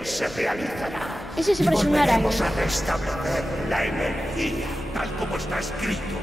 deber se realizará. Ese se parece un araña. a restablecer la energía, tal como está escrito,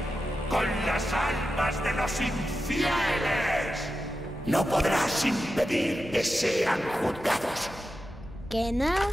con las almas de los infieles. No podrás impedir que sean juzgados. Que nada.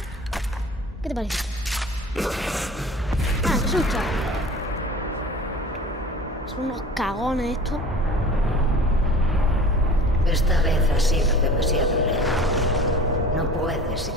¿Qué te parece? Ah, susto. Son unos cagones estos. Esta vez ha sido demasiado lejos. No puedes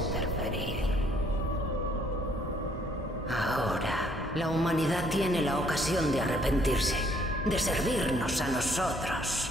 la humanidad tiene la ocasión de arrepentirse, de servirnos a nosotros.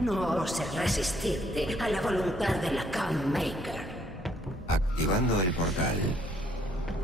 No oses resistirte a la voluntad de la Cam Maker, Activando el portal.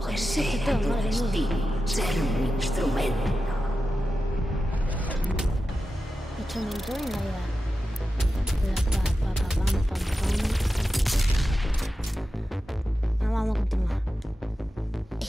pues Sí, sea tu destino ser un instrumento. Instrumento, pam. No, vamos a continuar.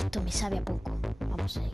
Esto me sabe a poco. Vamos a ir.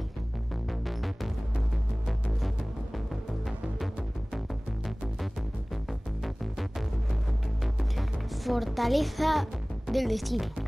Fortaleza del destino.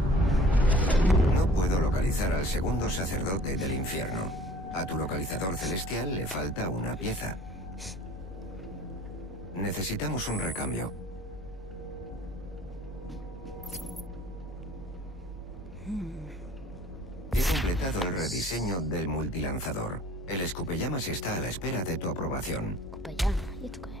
He completado el rediseño del multilanzador. El escupellamas está a la espera de tu aprobación. Copellana. ¿Y esto qué es?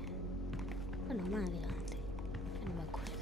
Bueno, más adelante. No me acuerdo.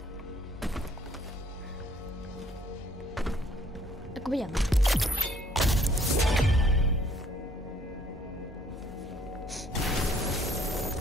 El copellana.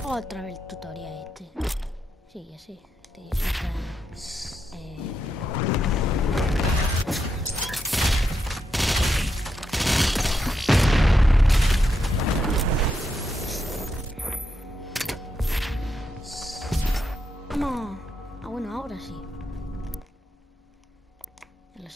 Otra vez el tutorial este. Sí, así. Este está, eh,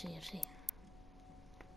Lo sé.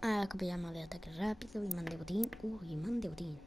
Ah, que llama de ataque rápido, imán de botín. Uh, imán de botín.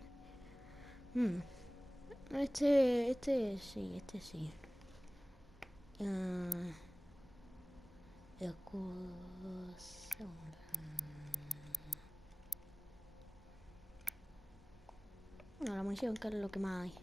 Hmm. Este, este sí, este sí. Ah, escudo. Bueno, la munición, que es lo que más hay.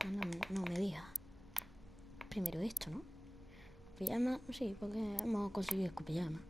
Ah, no, no me diga. Primero esto, ¿no? Pijama, sí, porque hemos conseguido escopillama.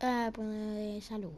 Ah, pues de salud.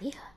Hija.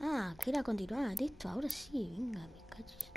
Ah, quiero continuar. Listo, ahora sí, venga, me cachis.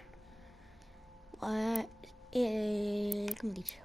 Eh, ¿cómo he dicho?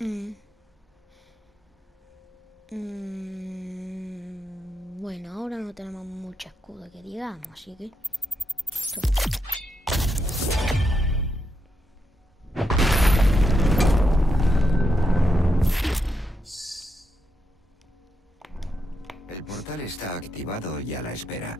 Mm. Mm, bueno, ahora no tenemos mucha escudo que digamos, así que... El portal está activado y a la espera.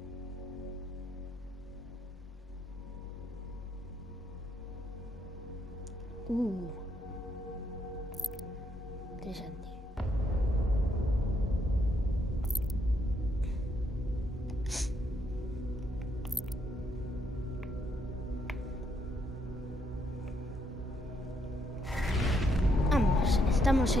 no sé,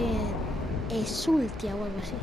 Exultia o algo así.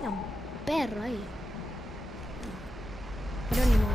Era un perro ahí. Jerónimo.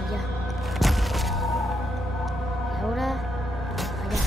Allá. Y ahora, allá.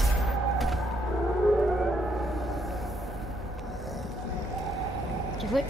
Se fue.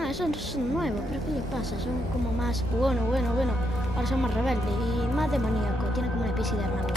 Ah, esos son nuevos, creo que les pasa, son como más... Bueno, bueno, bueno. Ahora son más rebeldes y más demoníacos. Tienen como una especie de armadura.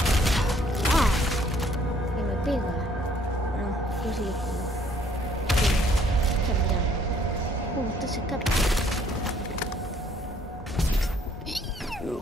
¡Ah! Que me pega. Bueno, yo sí. Uh, esto se escapa.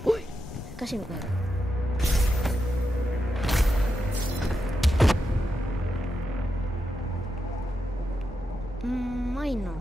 Uy, casi me pego. Mm, ay no.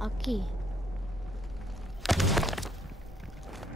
Aquí.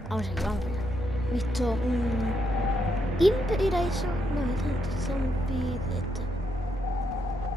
Vamos allá, vamos allá. Visto un... ¿Imp era eso? Tanto zombie de esto.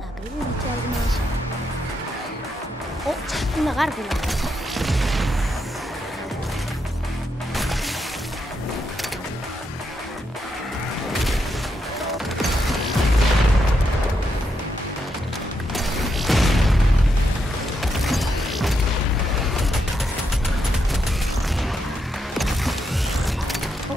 Ah, pero he visto algo más. ¡Oh! Una gárgola.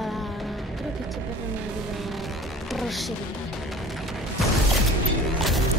Ayuda. Creo que este perro me ayuda a proseguir.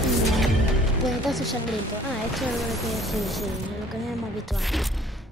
Mm, Puñetazo sangriento. Ah, esto es lo que sí, sí, lo que hemos visto antes.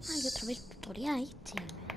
Ay, otra vez tutorial este.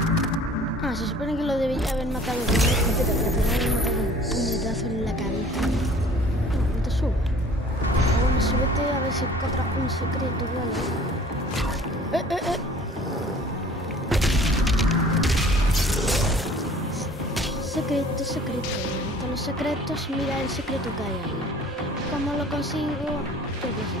Secreto, secreto. Entre los secretos, mira el secreto que hay ahí. ¿Cómo lo consigo? Yo qué sé.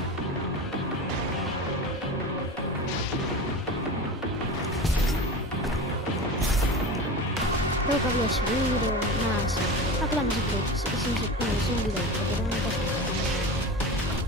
Creo que había subido más. Ah, claro, no secreto. Es un es un video, pero no pasa nada.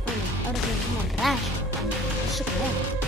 Bueno, ahora como rayo. Eso que es.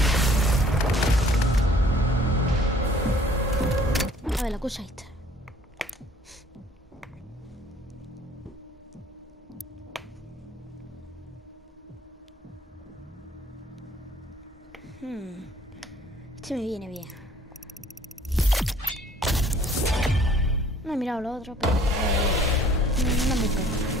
No he mirado lo otro, pero... eh, no me importa.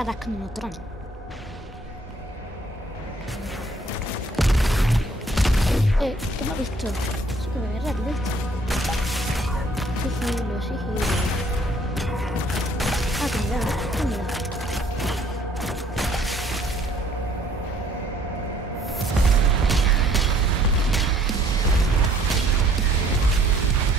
Arachnotron. Eh, ¿qué me ha visto? Rápido esto.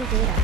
Creo que era.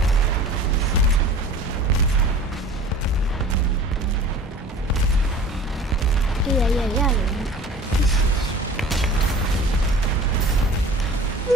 Ay, ay, ay, ay. ¿Qué es eso?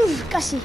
Uf, casi.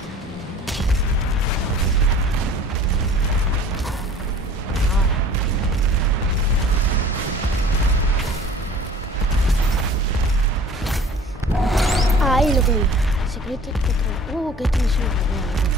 Ahí lo que vi. Secreto control. Uh, que.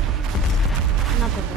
No me acuerdo.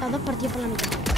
Las dos partidas por la mitad.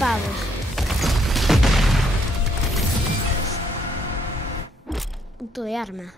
Pavos. Punto de arma.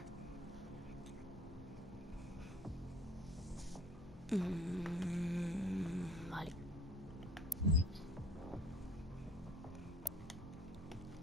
Mm, vale.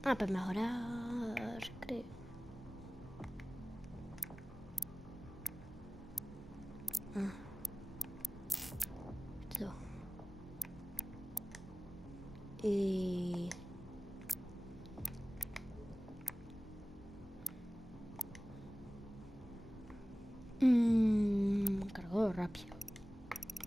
Ah, pues mejorar, Y... Mmm, cargado rápido.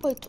Pues esto.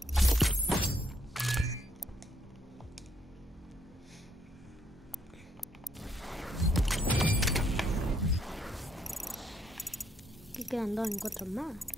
Aquí quedan dos encuentros más.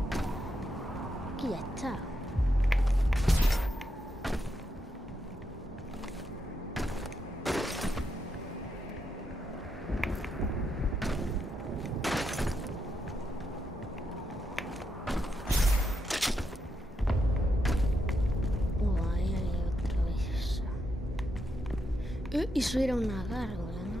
Eso era una gárgola, ¿no?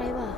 Ahí va.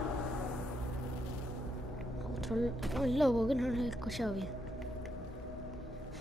Otro lo- lobo, que no lo he escuchado bien.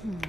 Hmm.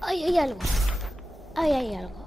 Ay, hay algo. Ay, hay algo.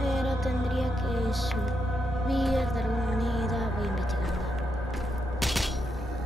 Pero tendría que subir de alguna manera. Voy investigando.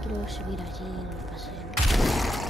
Quiero subir allí en el paseo.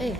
Eh,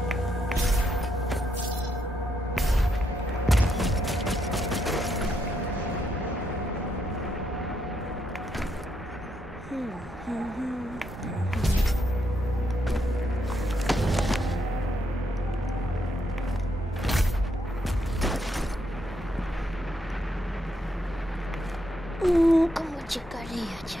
llegaría allá?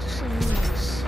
Sí, no sé.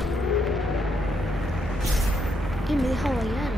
Y me deja bailar,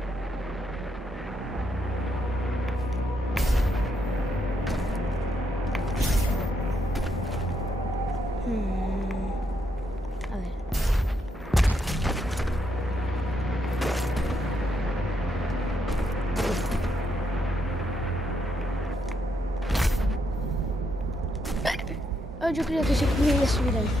Oh, yo creo que se podría subir ahí.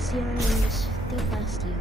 Investigación, investigación.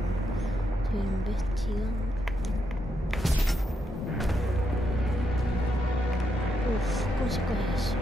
Estoy investigando. Uf, ¿cómo se coge eso?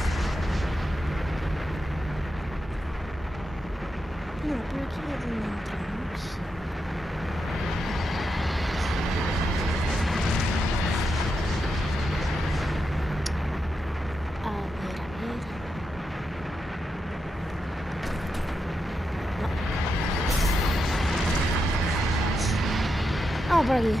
No.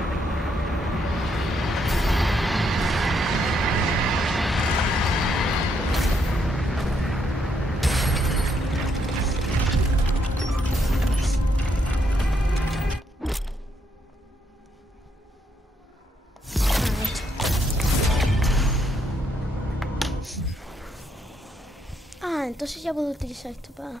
Ah, entonces ya puedo utilizar esto para...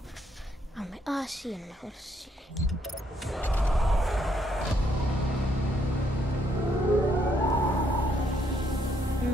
Ah, me- ah, sí, a lo mejor sí.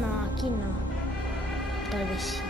No, aquí no. Tal vez sí.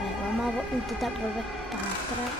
A ver, vamos a vo- intentar volver para atrás.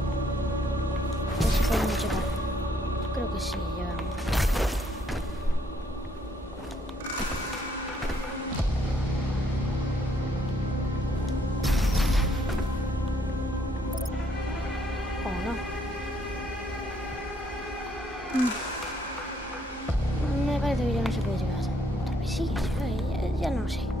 parece que ya no se puede llegar. Tal vez sí, ya, ya, ya no lo sé.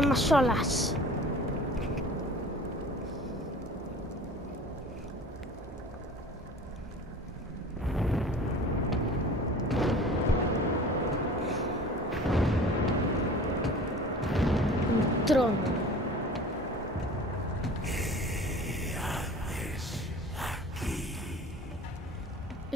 Llamas solas.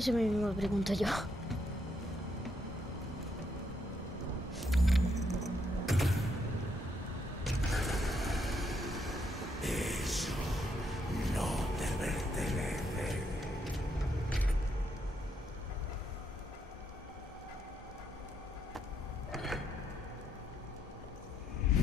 Un mismo pregunto yo.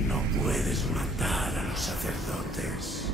No puedes matar a los sacerdotes.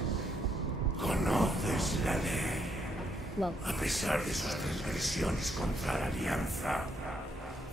Conoces la ley. Wow. A pesar de sus transgresiones contra la alianza,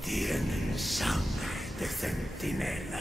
tienen sangre de centinela.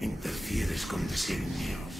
Interfieres con designios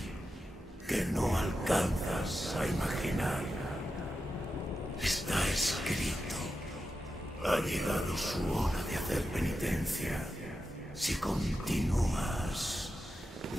que no alcanzas a imaginar. Está escrito. Ha llegado su hora de hacer penitencia. Si continúas,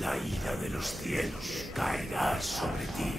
la ira de los cielos caerá sobre ti.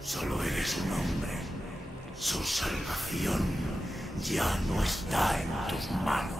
Solo eres un hombre. Su salvación ya no está en tus manos.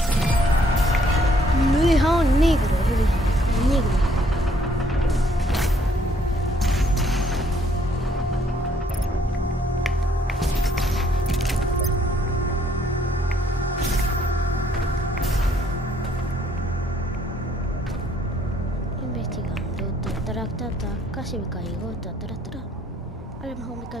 Yo no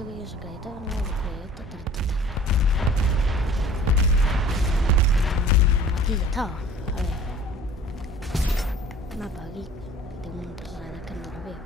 ta, ta, ta. Aquí ya estaba, a ver. Mapa aquí, tengo un radio que no lo veo.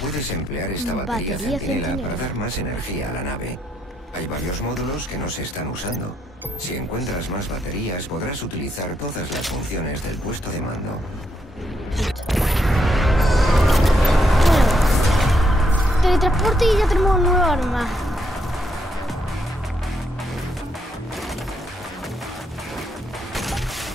Puedes emplear esta batería, Batería centinela. para dar más energía a la nave. Hay varios módulos que no se están usando. Si encuentras más baterías, podrás utilizar todas las funciones del puesto de mando. Teletransporte y ya tenemos nueva arma.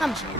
Vamos allá.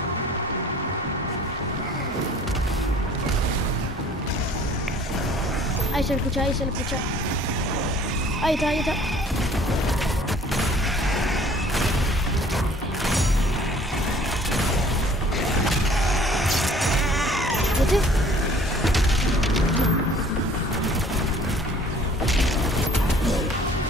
Ahí se le escucha, ahí se le escucha. Ahí está, ahí está.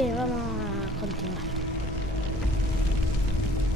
Vamos a continuar.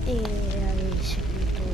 Eh, a ver, secreto.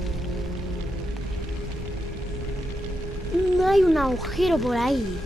No hay un agujero por ahí.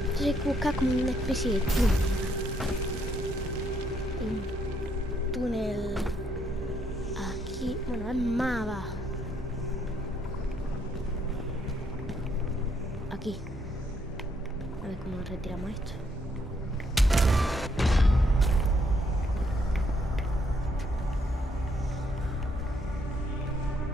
Entonces hay que buscar como una especie de túnel. Un túnel aquí. Bueno, es más abajo. Aquí. A ver cómo retiramos esto.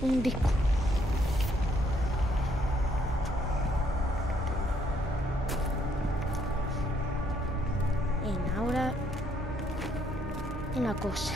Un, disco. Bien, ahora una cosa.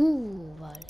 Uh, vale.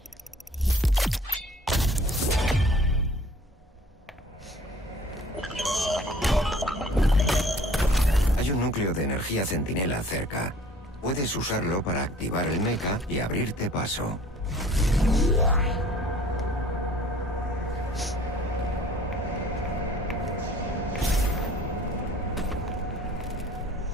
Hay un núcleo de energía centinela cerca. Puedes usarlo para activar el mecha y abrirte paso.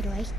Tremendo agujero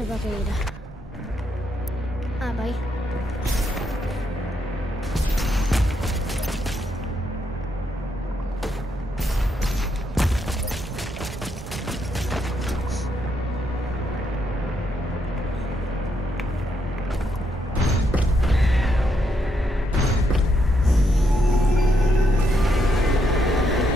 Esto se sepa que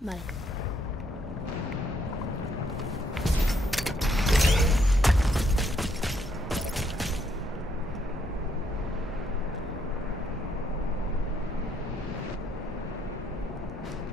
Vale.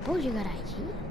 ¿Puedo llegar allí?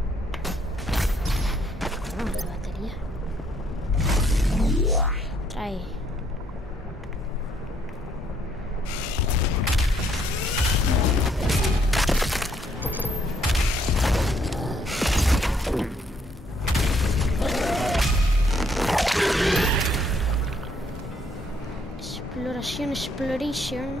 Exploration.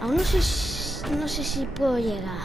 Aún no sé, no sé si puedo llegar.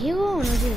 ¿Llego o no llego?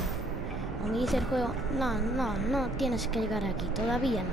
O me dice el juego, no, no, no tienes que llegar aquí, todavía no.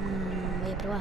Mm, voy a probar.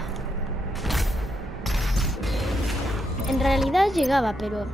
En realidad llegaba, pero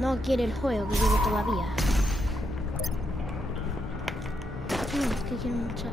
no quiere el juego que llegue todavía. No, es que quiero mucha,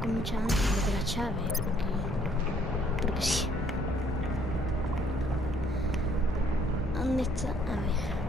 con mucha ansia de la chave, porque, sí. ¿Dónde está? A ver.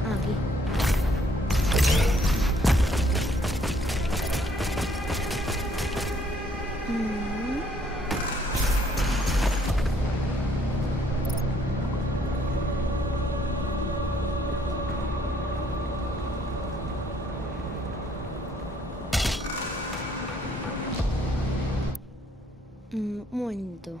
Mm, un momento.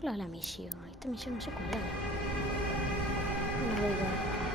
¿Cuál es la misión? Esta misión no sé cuál es. No.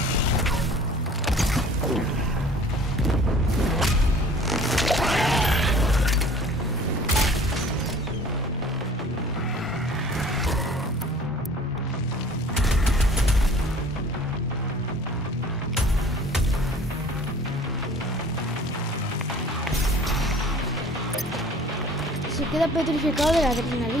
Queda petrificado de la adrenalina,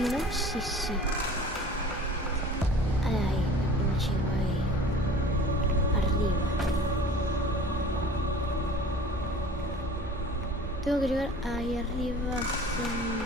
Aquí no? Sí, sí. Ahí. No llego ahí. Arriba. Tengo que llegar ahí arriba haciendo.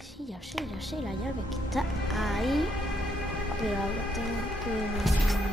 Sí, ya sé, ya sé, la llave que está ahí. Pero ahora tengo que...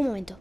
un momento.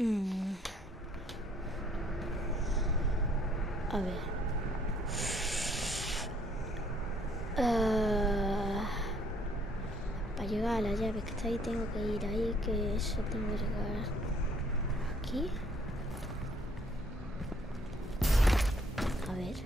Mm. A ver. Ah, para llegar a la llave que está ahí tengo que ir ahí, que eso tengo que llegar aquí. A ver.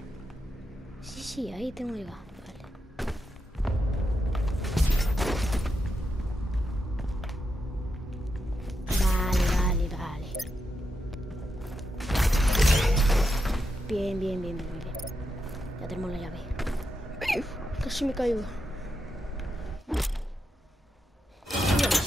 Sí, sí, ahí tengo que llegar.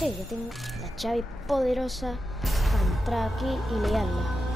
Ya tengo la llave poderosa para entrar aquí y liarla.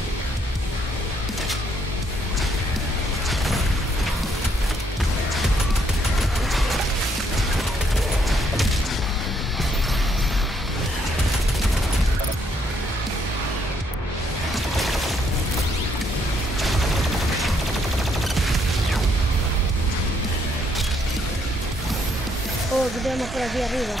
Tenemos por aquí arriba.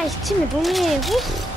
Cuchilla este me pone... Uf.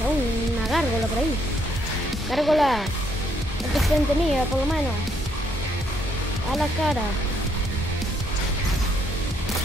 Una gárgola por ahí. Gárgola. Aquí frente mía, por lo menos. A la cara.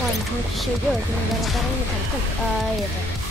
Ay, que soy yo que me la cara y. Ahí está.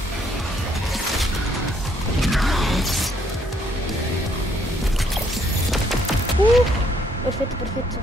Perfecto, perfecto.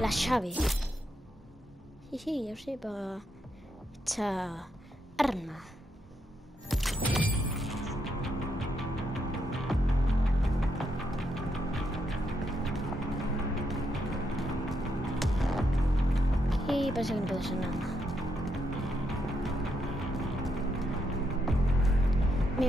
La llave. Sí, sí, yo sé, para esta arma. Y parece que no puede ser nada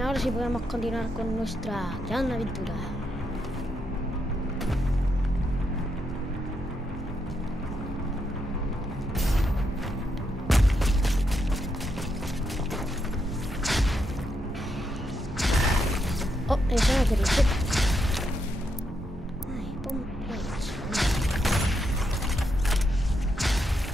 ahora sí podemos continuar con nuestra gran aventura.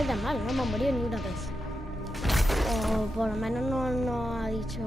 Está nada mal, no me ha morido ni una vez. O por lo menos no, no ha dicho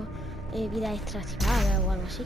eh, vida extra activada o algo así.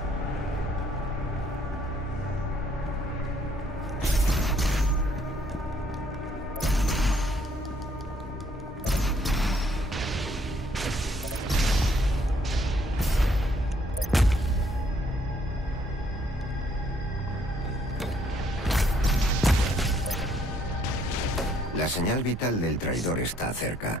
La señal vital del traidor está cerca.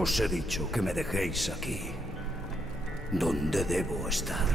Os he dicho que me dejéis aquí, donde debo estar.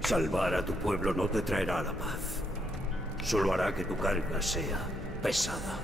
Salvar a tu pueblo no te traerá la paz. Solo hará que tu carga sea pesada.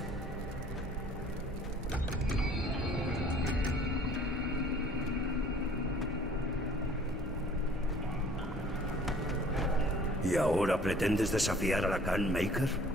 ¿Y ahora pretendes desafiar a la Khan Maker?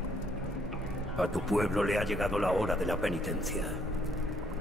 A tu pueblo le ha llegado la hora de la penitencia,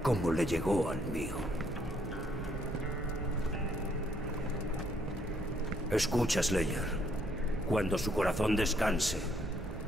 como le llegó al mío. Escucha, Slayer. Cuando su corazón descanse,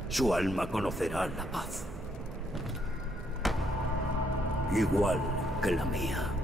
su alma conocerá la paz. Igual que la mía.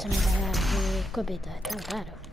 ¿Qué le pasa a mi radar de escopeta? Está raro.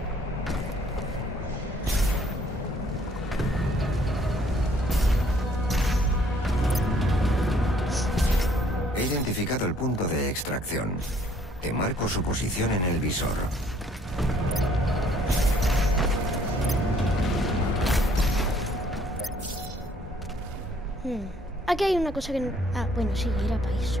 Hmm. Aquí hay una cosa que... no- Ah, bueno, sí, era para eso.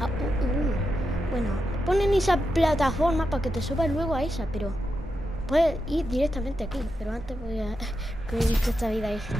Ah, uh, uh. Bueno, ponen esa plataforma para que te subas luego a esa, pero... Puedes ir directamente aquí, pero antes voy a... que esta vida extra.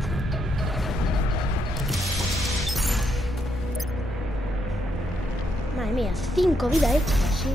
Madre mía, cinco vidas extras, sí.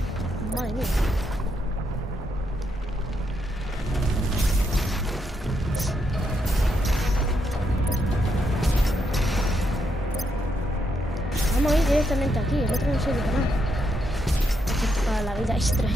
Madre mía. Vamos a ir directamente aquí, el otro no sirve para nada. Para la vida extra.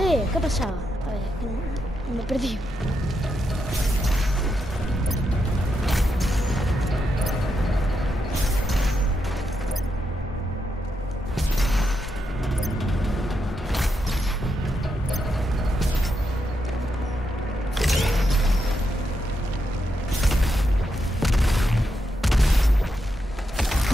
Eh, ¿qué ha pasado? A ver, me he perdido.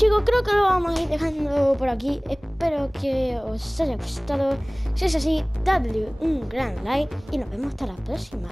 Chicos, creo que lo vamos a ir dejando por aquí. Espero que os haya gustado. Si es así, dadle un gran like y nos vemos hasta la próxima.